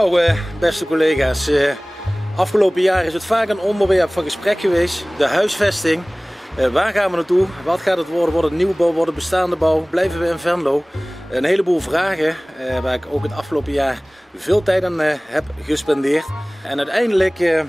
Nou, eh, beste collega's, eh, afgelopen jaar is het vaak een onderwerp van gesprek geweest. De huisvesting. Eh, waar gaan we naartoe? Wat gaat het worden? Wordt het nieuwbouw? Wordt het bestaande bouw? Blijven we in Venlo? Een heleboel vragen waar ik ook het afgelopen jaar veel tijd aan heb gespendeerd. En uiteindelijk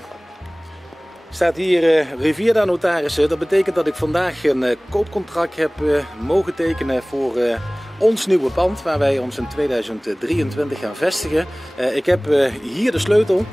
staat hier Riviera Notarissen. Dat betekent dat ik vandaag een koopcontract heb mogen tekenen voor ons nieuwe pand waar wij ons in 2023 gaan vestigen. Eh, ik heb eh, hier de sleutel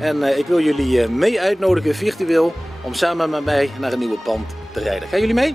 en eh, ik wil jullie mee uitnodigen virtueel om samen met mij naar een nieuwe pand te rijden. Gaan jullie mee?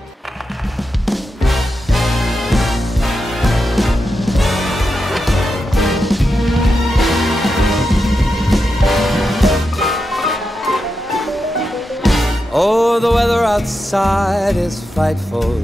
Oh, the weather outside is frightful,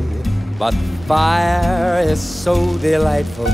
but fire is so delightful.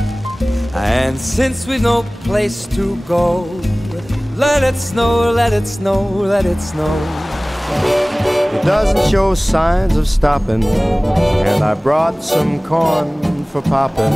And since we've no place to go, let it snow, let it snow, let it snow. It doesn't show signs of stopping, and I brought some corn for popping.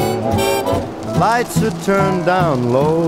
Lights are turned down low.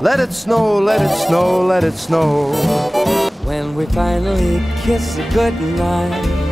Let it snow, let it snow, let it snow. When we finally kiss goodnight,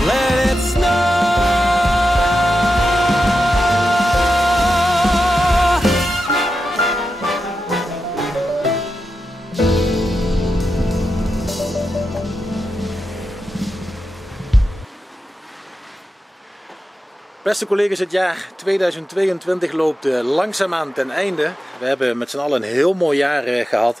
Beste collega's, het jaar 2022 loopt eh, langzaamaan ten einde. We hebben met z'n allen een heel mooi jaar eh, gehad.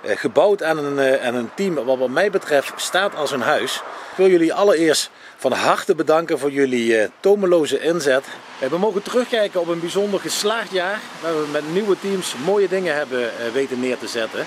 Eh, gebouwd aan een, een team wat wat mij betreft staat als een huis. Ik wil jullie allereerst van harte bedanken voor jullie tomeloze inzet. We mogen terugkijken op een bijzonder geslaagd jaar. Waar we met nieuwe teams mooie dingen hebben weten neer te zetten.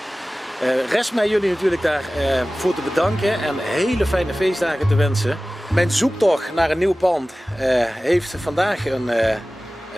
Eh, rest mij jullie natuurlijk daarvoor voor te bedanken en hele fijne feestdagen te wensen. Mijn zoektocht naar een nieuw pand eh, heeft vandaag een, eh, eh,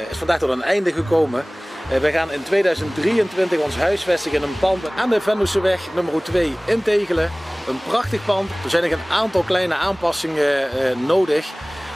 is vandaag tot een einde gekomen. Eh, we gaan in 2023 ons huisvestigen in een pand aan de Venloseweg nummer 2 in Tegelen. Een prachtig pand. Er zijn nog een aantal kleine aanpassingen eh, nodig.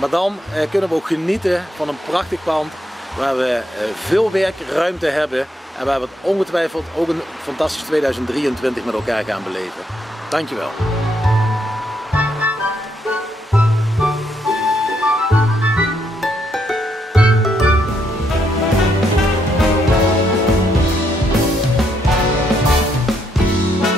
Maar dan eh, kunnen we ook genieten van een prachtig pand waar we eh, veel werkruimte hebben en waar we ongetwijfeld ook een fantastisch 2023 met elkaar gaan beleven. Dankjewel.